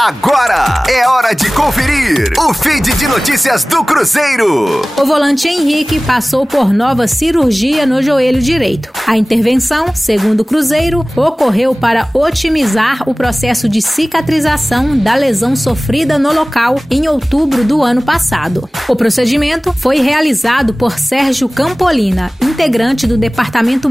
Agora é hora de conferir o feed de notícias do Cruzeiro. O volante Henrique passou por nova cirurgia no joelho direito. A intervenção, segundo o Cruzeiro, ocorreu para otimizar o processo de cicatrização da lesão sofrida no local em outubro do ano passado. O procedimento foi realizado por Sérgio Campolina, integrante do Departamento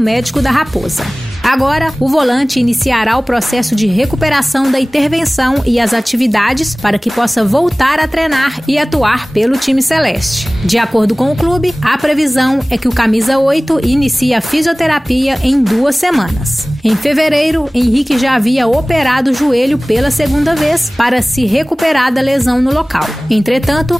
Médico da Raposa. Agora, o volante iniciará o processo de recuperação da intervenção e as atividades para que possa voltar a treinar e atuar pelo time celeste. De acordo com o clube, a previsão é que o camisa 8 inicie a fisioterapia em duas semanas. Em fevereiro, Henrique já havia operado o joelho pela segunda vez para se recuperar da lesão no local. Entretanto,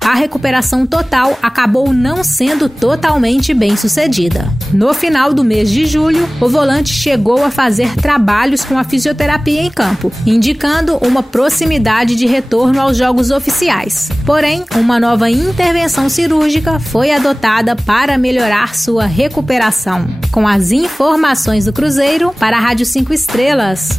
a recuperação total acabou não sendo totalmente bem sucedida. No final do mês de julho, o volante chegou a fazer trabalhos com a fisioterapia em campo, indicando uma proximidade de retorno aos jogos oficiais. Porém, uma nova intervenção cirúrgica foi adotada para melhorar sua recuperação. Com as informações do Cruzeiro, para a Rádio 5 Estrelas,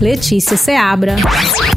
Letícia Seabra.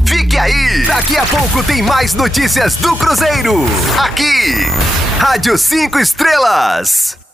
Fique aí! Daqui a pouco tem mais notícias do Cruzeiro. Aqui, Rádio 5 Estrelas.